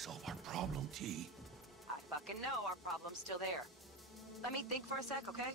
Which don't solve our problem, T. I fucking know our problem's still there. Let me think for a sec, okay?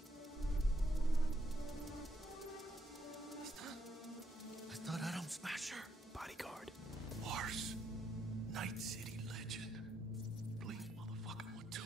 Is that... Is that Adam Smasher? Bodyguard. Mars. Night City legend. Please, motherfucking one too.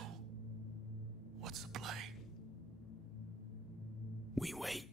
What's the play? We wait.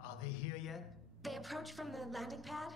Are they here yet? They approach from the landing pad?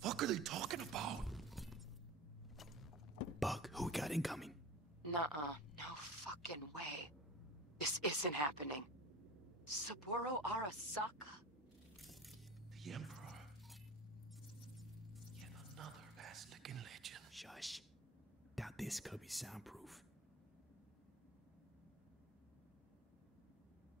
Fuck are they talking about? Bug, who we got incoming? Nuh-uh. No fucking way. This isn't happening. Saburo Arasaka? The Emperor. Yet another ass-licking legend. Shush. Doubt this could be soundproof. “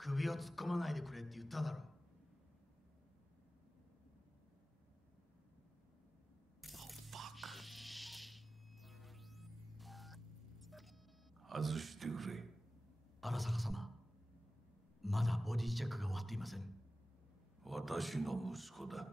首を突っ込まないでくれ”って言っただろ Oh, fuck. 外してくれ。荒坂様まだボディチェックが終わっていません。私の息子だ。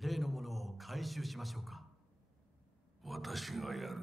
例のものを回収しましょうか。私がやる。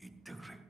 言ってくれ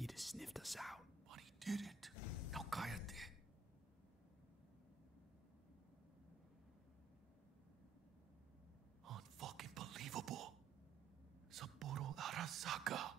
he'd have sniffed us out. But he didn't. Now cállate. Unfucking believable. Saburo Arasaka.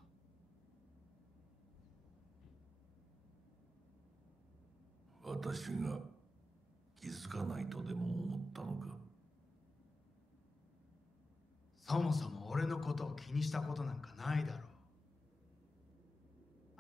私が気づかないとでも思ったのかそもそも俺のことを気にしたことなんかないだろう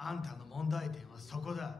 あんたの問題点はそこだ。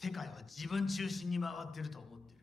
世界は自分中心に回ってると思ってる。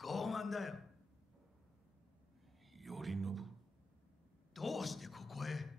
傲慢だよ。頼信。どうしてここへ？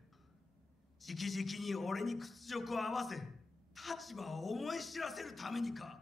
直々に俺に屈辱を合わせ立場を思い知らせるためにか。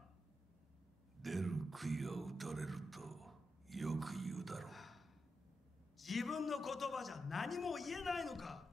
出る杭は打たれるとよく言うだろう。自分の言葉じゃ何も言えないのか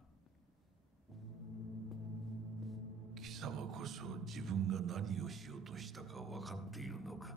様こそ自分が何をしようとしたか分かっているのか。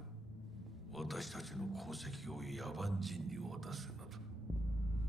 私たちの功績を野蛮人に渡すなど。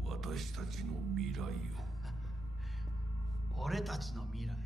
私たちの未来を。俺たちの未来？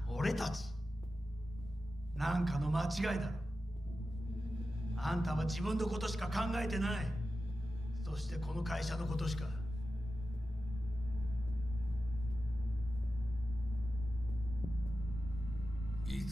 俺たち？なんかの間違いだろ。あんたは自分のことしか考えてない。そしてこの会社のことしか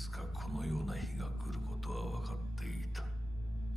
つかこのような日が来ることは分かっていた。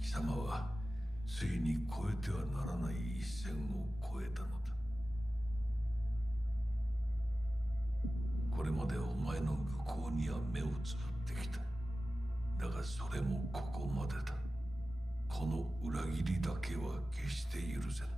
貴様はついに越えてはならない一線を越えたのだ。これまでお前の愚行には目をつぶってきた。だがそれもここまでだ。この裏切りだけは決して許せぬ。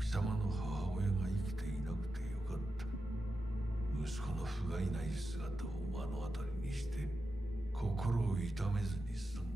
貴様の母親が生きて息子の不甲斐ない姿を目の当たりにして心を痛めずに済んだ。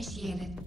initiated.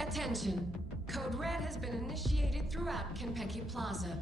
Attention! Code Red has been initiated throughout Konpeki Plaza.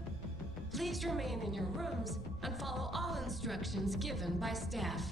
Please remain in your rooms and follow all instructions given by staff.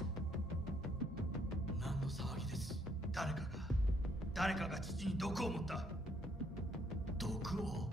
何の騒ぎです誰かが誰かが父に毒を持った毒を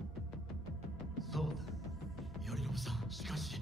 そうだ頼信さんしかし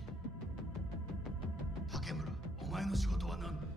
竹村お前の仕事は何だ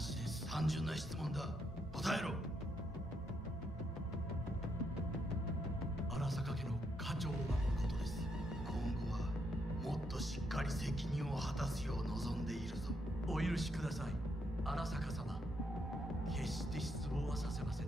です単純な質問だ。答えろ。荒坂家の課長を守ることです。今後はもっとしっかり責任を果たすよう望んでいるぞ。お許しください。荒坂様。決して失望はさせません。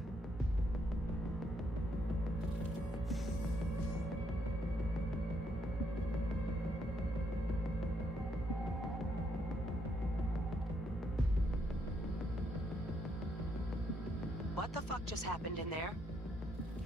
What the fuck just happened in there?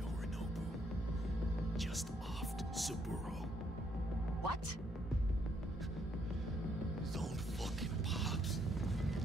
Yorinobu just offed Saburo. What? His own fucking pops.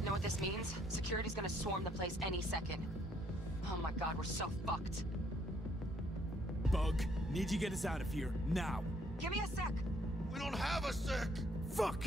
Know what this means? Security's gonna swarm the place any second. Oh my god, we're so fucked. Bug, need you get us out of here now. Give me a sec. We don't have a sec. Fuck!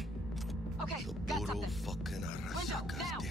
Okay, got Saburo something. fucking Arasaka's now. dead.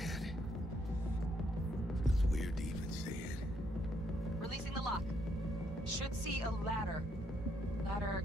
A ladder. Ladder.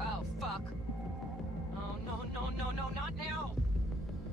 Oh, fuck. Oh, no, no, no, no, not now!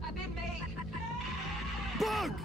I've been made! Bug!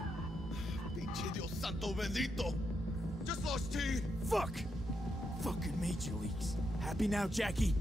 Pinche Dios santo bendito. Just lost T. Fuck! Fucking major leagues. Happy now, Jackie?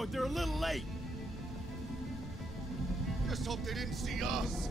Here for Saburo, they're a little late. Just hope they didn't see us.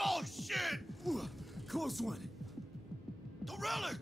Oh shit! Ooh, close one. The relic!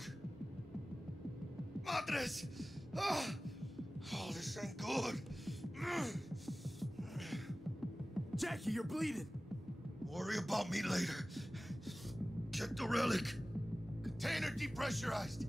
Madres! Ah! Oh, this ain't good. Jackie, you're bleeding. Worry about me later. Get the relic. Container depressurized.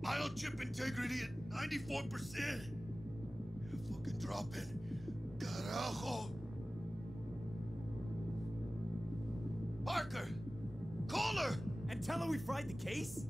Biochip integrity at 94%. Fucking dropping. Carajo. We fried the case?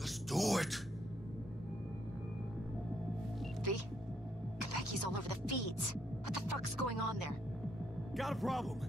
Just do it. V? Konpeki's all over the feeds. What the fuck's going on there? Got a problem.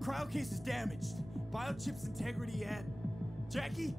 Cryo case is damaged. Biochip's integrity at... Jackie?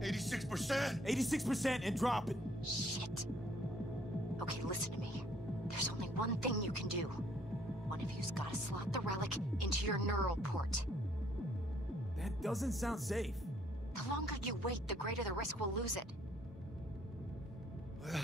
86%. 86% and dropping. Shit. Okay, listen to me. There's only one thing you can do. One of you's gotta slot the relic into your neural port. That doesn't sound safe. The longer you wait, the greater the risk we'll lose it. Well,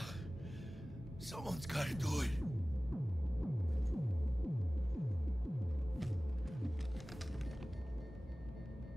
someone's gotta do it.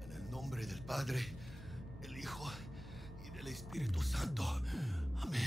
En el nombre del Padre, el Hijo y del Espíritu Santo. Amén.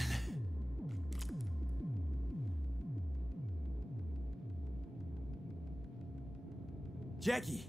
Jackie,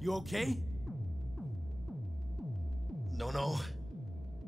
you okay? No, no.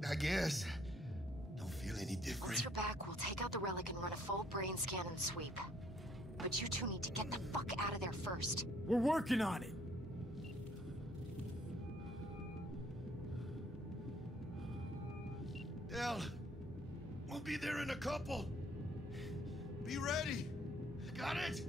I guess. Don't feel any different. Once different. you're back, we'll take out the relic and run a full brain scan and sweep. But you two need to get the fuck out of there first. We're working on it. Dell, we'll be there in a couple. Be ready. Got it?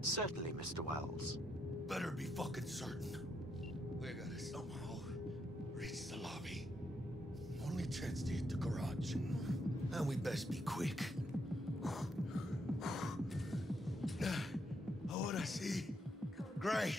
Certainly, Mr. Wells. Better be fucking certain. We gotta somehow chance to hit the garage. And we best be quick. Ahora see. Great.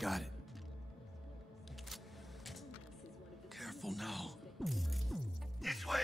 Got it. Careful now. This way!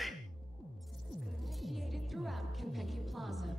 Initiated throughout Konpeki Plaza.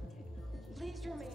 Please remain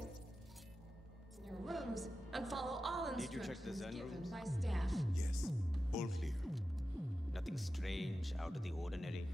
in your rooms and follow all Did check the instructions given rooms? by staff. Yes, all clear. Nothing strange, out of the ordinary.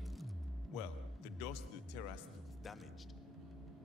Well, the doors to the terrace is damaged.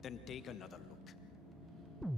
Then take another look.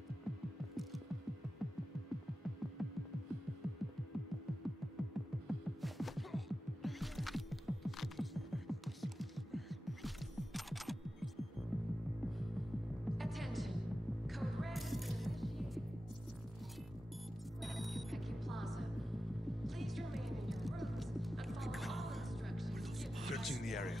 Searching the area.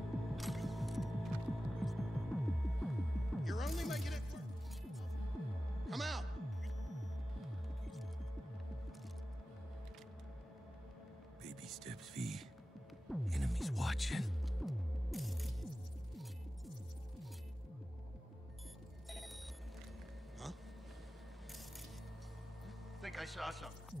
I saw something.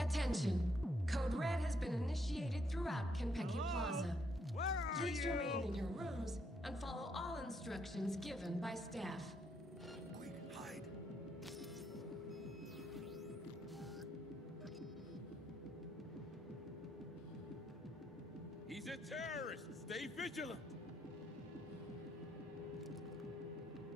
Attention. Code Red has been initiated throughout Konpeki Plaza. Please remain in your rooms and follow all instructions given by staff. He's a terrorist. Stay vigilant.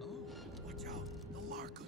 Oh, watch out. They'll mark.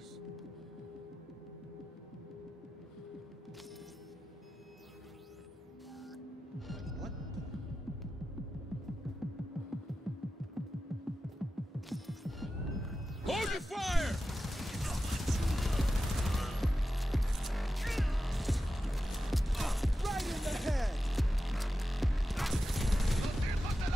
What? Hold your fire!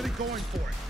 really going for it.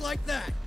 Like that.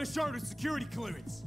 A charter security clearance!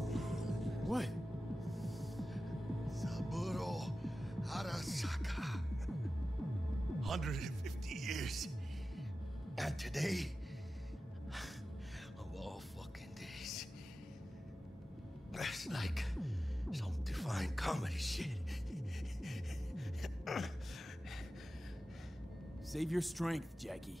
Your strength, Jackie.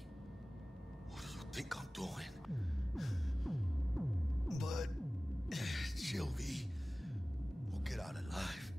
What do you think I'm doing? But Sylvie will get out alive.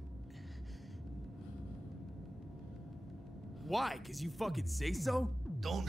Why? Cause you fucking say so? Don't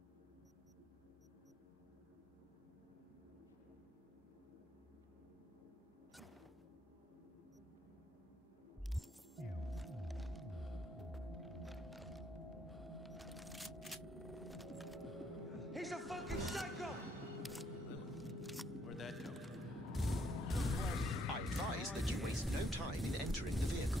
entering the vehicle.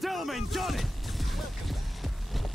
Delamain done it! Welcome back.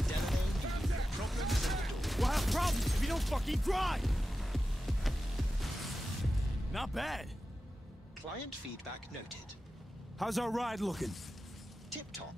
Delamain, you leave the problems at the door. We'll have problems if you don't fucking drive! Not bad. Client feedback noted. How's our ride looking? Tip-top.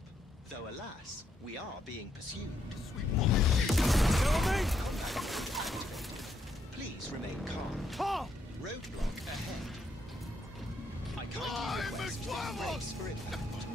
Though alas, we are being pursued. Delamain! Please remain calm. Calm! Roadblock ahead. I kindly Time request is you travel! brace for impact.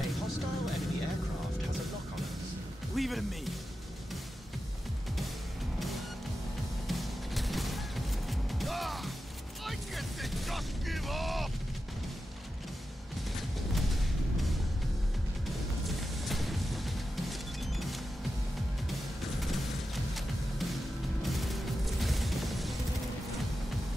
A hostile enemy aircraft has a lock on us. Leave it to me.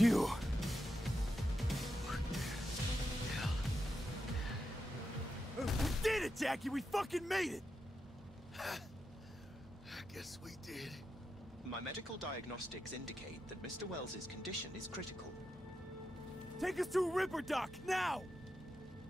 Phew. We did it, Jackie! We fucking made it! I guess we did. My medical diagnostics indicate that Mr. Wells's condition is critical. Take us to a Ripperdoc, now!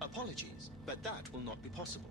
Apologies, but that will not be possible.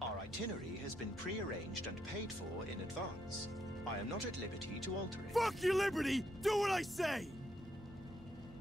Our itinerary has been pre-arranged and paid for in advance. I am not at liberty to alter it. Fuck your liberty! Do what I say!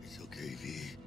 It's okay, V.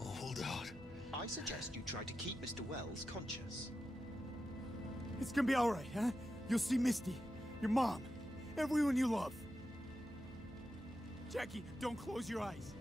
I'll hold out. I suggest you try to keep Mr. Wells conscious. It's gonna be alright, huh? You'll see Misty, your mom, everyone you love. Jackie, don't close your eyes.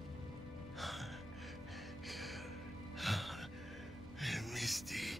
Misty,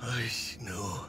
I know.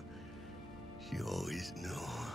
You always know.